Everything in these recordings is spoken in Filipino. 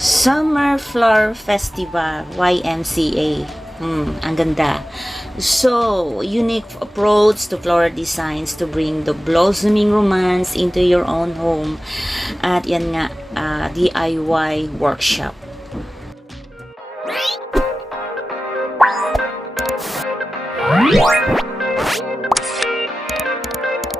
Summer Flower Festival, YMCA. Hmm, ang ganda. So, unique approach to flower designs to bring the blossoming romance into your own home. At yan nga, ah, DIY workshop.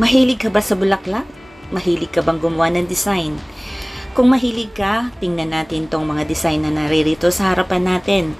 Mahilig ka ba sa bulaklak? Mahilig ka bang gumawa ng design? Kung mahilig ka, tingnan natin tong mga design na naririto sa harapan natin.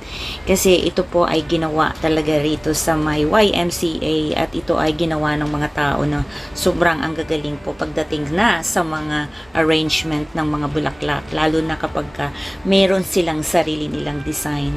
Kasi ito po ay ginawa talaga rito sa may YMCA at ito ay ginawa ng mga tao na sobrang ang gagaling po pagdating na sa mga arrangement ng mga bulaklak. Lalo na kapag ka meron silang sarili nilang design.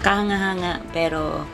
Kahanga-hanga pero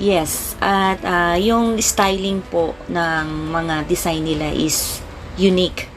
Yes, at ah, yung styling po ng mga design nila is unique.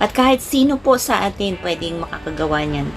At kahit sino po sa atin pwedeng makakagawa niyan.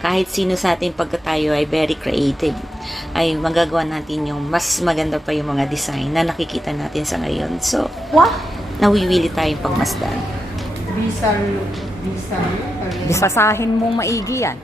Kahit sino sa atin pagka tayo ay very creative, ay magagawa natin yung mas maganda pa yung mga design na nakikita natin sa ngayon. So, Wah! nawiwili tayong pagmasdan. Bisar, bisar. Basahin mong maigi yan.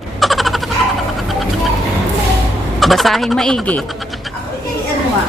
Basahin maigi. Ano nga?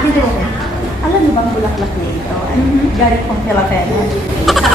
Mo. Alam niyo bang bulaklak na ito? Galing pang Philippines.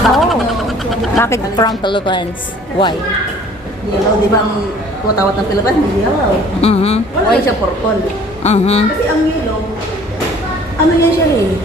Oh. Bakit from Philippines? Why? Yellow, di ba ang tutawat ng Philippines? Yellow. Mm-hmm. Why siya purple? Mm-hmm. Kasi ang yellow, ano yan siya eh?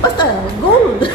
Basta, gold.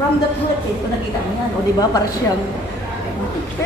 From the Philippines, kung nakita mo yan, o di ba, para siyang...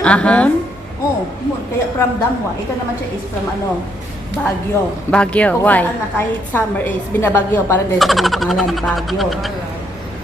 Aha. moon, oh. Kaya from Damwa, ito naman siya is from ano, Baguio. Baguio, Kung why? saan na kahit summer is binabagyo para dahil sa kanyang pangalan, Baguio.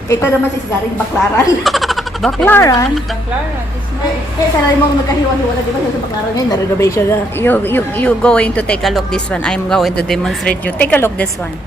Ito naman is garing Baklaran. Baklaran? eh, eh, sana mo nagkahiwa-hiwala, di ba? Sa Baklaran ngayon, na-renovation na. You, you, you going to take a look this one. I'm going to demonstrate you. Take a look this one.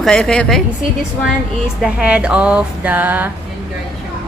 Okay, okay, okay. You see this one is the head of the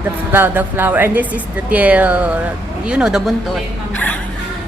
the, the, the flower and this is the tail, you know, the buntot.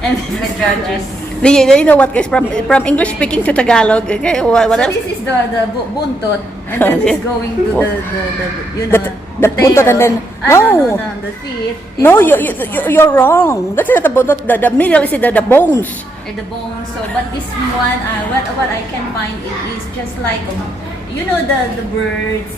and the judges. Do you, do you know what guys from from English speaking to Tagalog? Okay, what, what So else? this is the the bu- buntot and then it's going to the the, the you know The- the buntot and then- Ah, no, no, no. no, the feet. No, you, you, you you're wrong. That's not the buntot. The, the middle is the, the bones. and the bones. So, but this one, uh, what what I can find it is just like um, you know the the birds,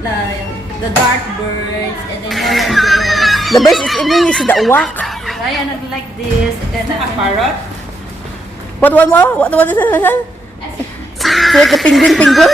like the dark birds, and then you have this. The best is in English is the uwak. Ayan, nag like this, and then a parrot. What what what what what is it? It's like a penguin penguin.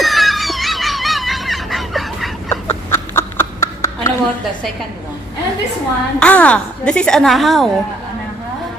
Ano about the second one? And this one. Ah, this is anahaw. Anahaw.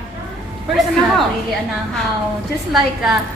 First anahaw. Not really anahaw. Just like a.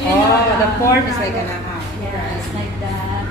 You know, the form is like an aha. Yeah, it's like that.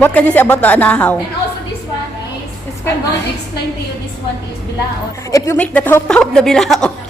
What can you say about the anahaw? And also this one is. I'm going to explain to you. This one is bilao. If you make the top top the bilao.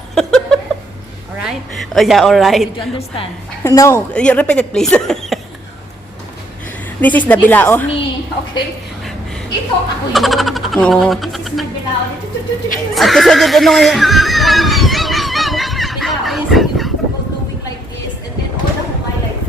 Alright? oh yeah, all right. Did you understand? No, you repeat it please. this is the bilao. This is me. Okay? Ito ako yun. Oo. This is my bilao. At kasi ano ngayon? Bilao is people doing like this and then all I like.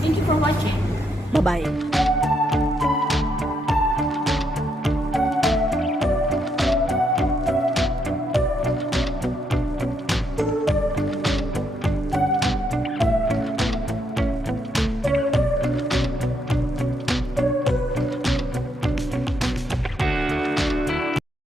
Thank you for watching. Bye-bye.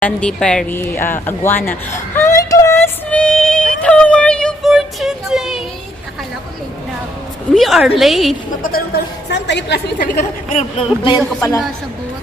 Andy Perry uh, Aguana. Hi, classmate! How are you for today? Akala ko late na ako. We are late. Magpatanong-tanong, saan tayo classmate? Sabi ko, replyan ko pala.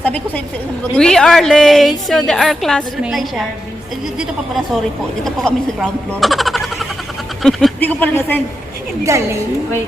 Sabi ko sa We are late, so they are classmates. siya. Dito pa pala, sorry po. Dito po kami sa ground floor. Hindi ko pala na-send. Galing. Wait,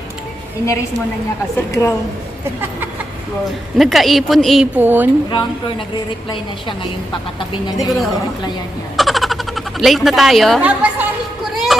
inerase mo na niya Sa kasi. ground. Nagkaipon-ipon. Ground floor, nagre-reply na siya ngayon pa. Katabi na niya yung replyan niya. Late na tayo. Babasahin ko rin.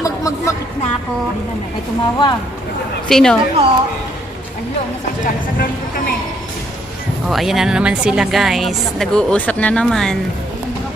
mag, mag, mag, Na ako. Ay, tumawag. Sino? Ano, nasa ground floor kami. Oh, ayan na naman sila guys. Nag-uusap na naman.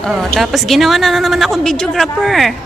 Oh, tapos ginawa na, na naman akong videographer.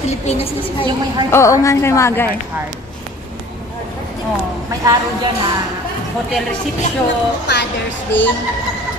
Pilipinas na siya. Yung may heart. Oo nga, kay Magay. Oh. may araw dyan na hotel reception. Father's Day.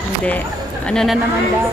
Hindi. Ano na naman daw?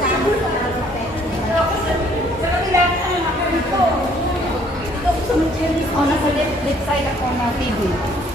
O, nasa left, left side ako na TV.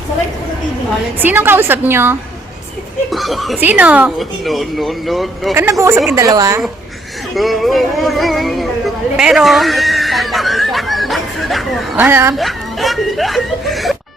Sa right ko sa TV. Sinong kausap nyo? Sino? No, no, no, no. Kan nag-uusap yung dalawa? Pero, ano,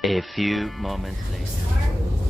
A few moments later.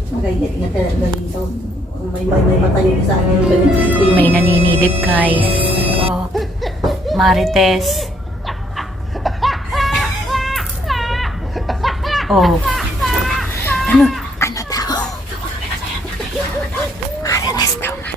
Magayit nga talaga. May may may mata yung isa akin. may naninilip guys. Oh, Marites. Oh. Ano? Ano daw? Marites daw na.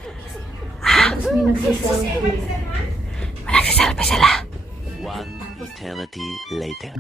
Ah? Nagsiselfie sila. One eternity later.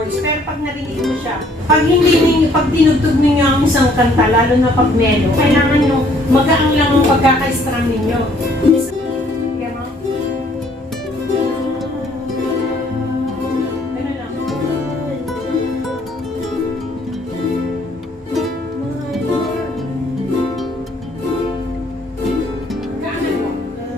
Chords, pero pag narinig mo siya, pag hindi ninyo, pag tinugtog ninyo ang isang kanta, lalo na pag melo, kailangan nyo, magaang lang ang pagkaka-strum ninyo.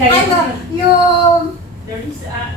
Ano, yung, There is a...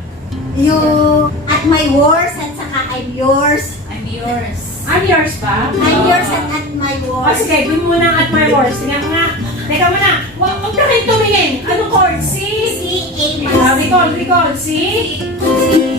yung at my worst at saka I'm yours. I'm yours. I'm yours ba? I'm yours at at my O worst. sige, gawin mo na at my worst. Tingnan ko nga. Teka muna. Huwag huwag ka rin tumingin. Anong chord? C? C, A, Ah, minor. recall, recall. C?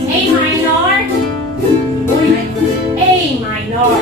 A minor? Uy, A minor.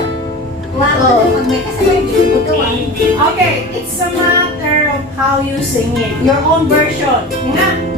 Wow, pag may kasama how you sing it. Your own version. Nga.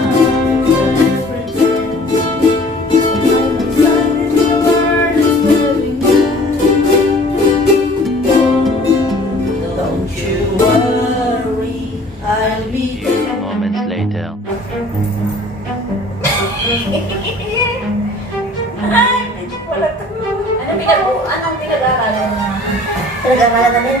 Pinag-aralan namin.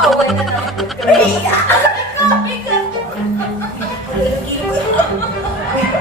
Away ka na.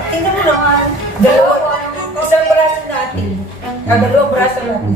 Tingnan mo naman. Dalawa, isang braso natin. Ah, dalawang braso natin.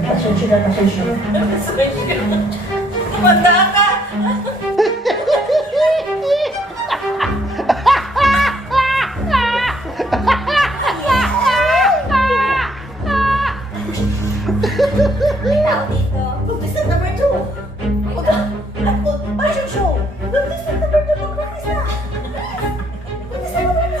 Pasensya na, pasensya. Tumanda ka!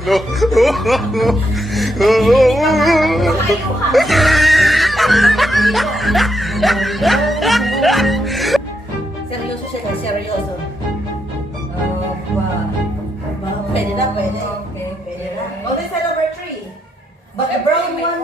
No. Seryoso siya, seryoso. Aba. Aba, pwede na, pwede. Okay, pwede na. Oh, this is number three. But the brown one,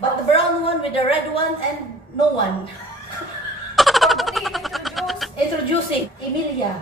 but the brown one with the red one and no one. Introducing Emilia.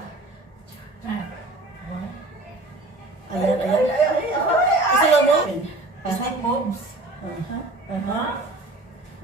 Ayan, ayan. Isa lang mo? Isa moves. Uh-huh. Uh-huh.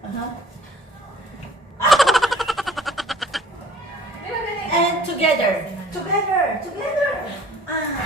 Uh-huh. And together. Together. Together. Ano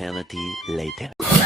eternity later. Oh,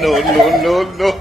no, no, no, no.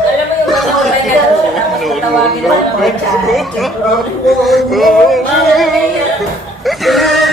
Alam mo yung mga kulay na lang siya. Tapos No, no, tatawagin no, mo no. ng mga